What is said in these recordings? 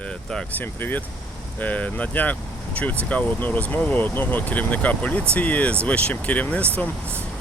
Е, Так, всім привіт. Е, На днях чув цікаву одну розмову одного керівника поліції з вищим керівництвом.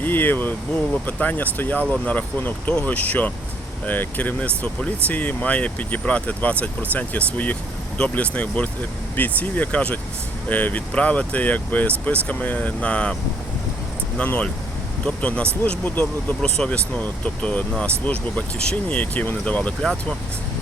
І було питання стояло на рахунок того, що е, керівництво поліції має підібрати 20% своїх доблісних бійців, як кажуть, відправити якби списками на, на ноль. Тобто на службу добросовісну, тобто на службу батьківщині, якій вони давали клятву,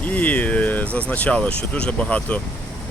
і е, зазначало, що дуже багато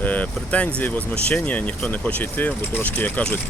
е, претензій, возмущення, ніхто не хоче йти, бо трошки, як кажуть,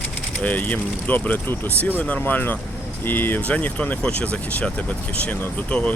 е, їм добре тут усіли нормально, і вже ніхто не хоче захищати батьківщину. До того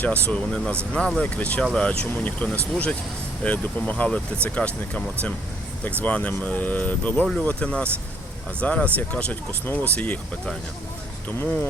часу вони нас гнали, кричали, а чому ніхто не служить, допомагали ТЦКшникам оцим так званим виловлювати нас. А зараз, як кажуть, коснулося їх питання. Тому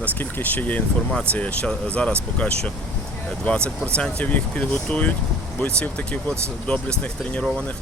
наскільки ще є інформація, зараз поки що 20% їх підготують, бойців таких от доблісних тренованих,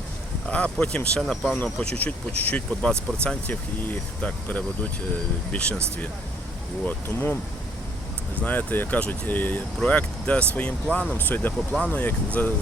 а потім ще, напевно, по чуть-чуть, по чуть-чуть, по 20% їх так переведуть е, в більшинстві. От. Тому знаєте, як кажуть, е, проект йде своїм планом, все йде по плану, як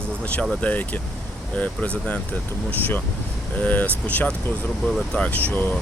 зазначали деякі е, президенти, тому що спочатку зробили так, що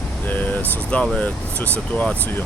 создали цю ситуацію,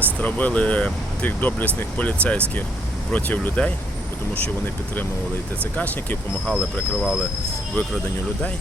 стравили тих доблісних поліцейських проти людей, тому що вони підтримували і ТЦКшників, допомагали, прикривали викраденню людей.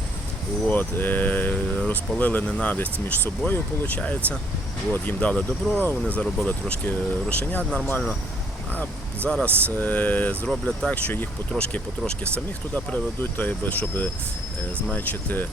От, е, розпалили ненависть між собою, виходить. От, їм дали добро, вони заробили трошки грошенят нормально. А зараз е, зроблять так, що їх потрошки-потрошки самих туди приведуть, то щоб е, зменшити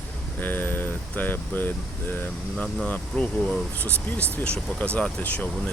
напругу в суспільстві, щоб показати, що вони,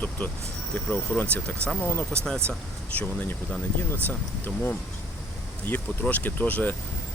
тобто тих правоохоронців так само воно коснеться, що вони нікуди не дінуться. Тому їх потрошки теж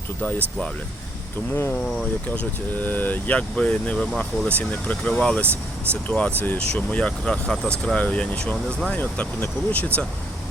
туди і сплавлять. Тому, як кажуть, е, як би не вимахувалися і не прикривались ситуацією, що моя хата з краю, я нічого не знаю, так не вийде.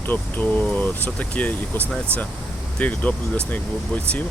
Тобто, все-таки і коснеться тих доблесних бойців,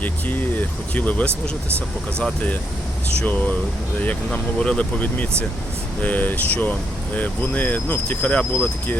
які хотіли вислужитися, показати, що, е, як нам говорили по відмітці, е, що е, вони, ну, втіхаря були такі,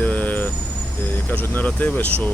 як кажуть, наративи, що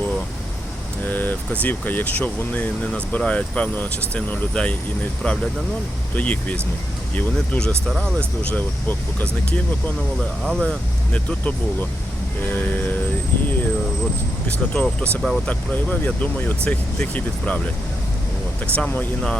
вказівка, якщо вони не назбирають певну частину людей і не відправлять на ноль, то їх візьмуть. І вони дуже старались, дуже показники виконували, але не тут то було. І от після того, хто себе отак проявив, я думаю, цих тих і відправлять. Так само і на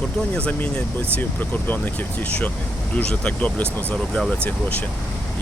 кордоні замінять бойців, прикордонників, ті, що дуже так доблесно заробляли ці гроші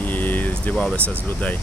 і здівалися з людей,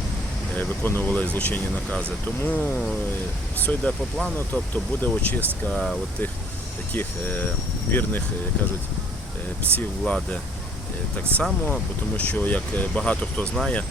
е, виконували злочинні накази. Тому е, все йде по плану, тобто буде очистка от тих таких е, вірних, як кажуть, псів влади так само, тому що, як багато хто знає,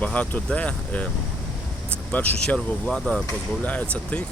багато де в першу чергу влада позбавляється тих,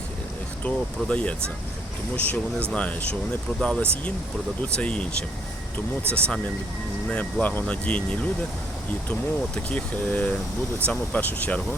хто продається, тому що вони знають, що вони продались їм, продадуться і іншим. Тому це самі неблагонадійні люди, і тому таких е, будуть саме в першу чергу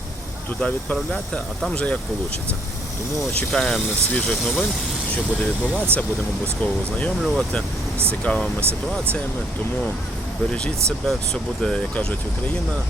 туди відправляти, а там вже як вийде. Тому чекаємо свіжих новин, що буде відбуватися, будемо обов'язково ознайомлювати з цікавими ситуаціями. Тому бережіть себе, все буде, як кажуть, Україна,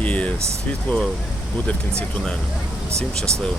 і світло буде в кінці тунелю. Всім щасливо!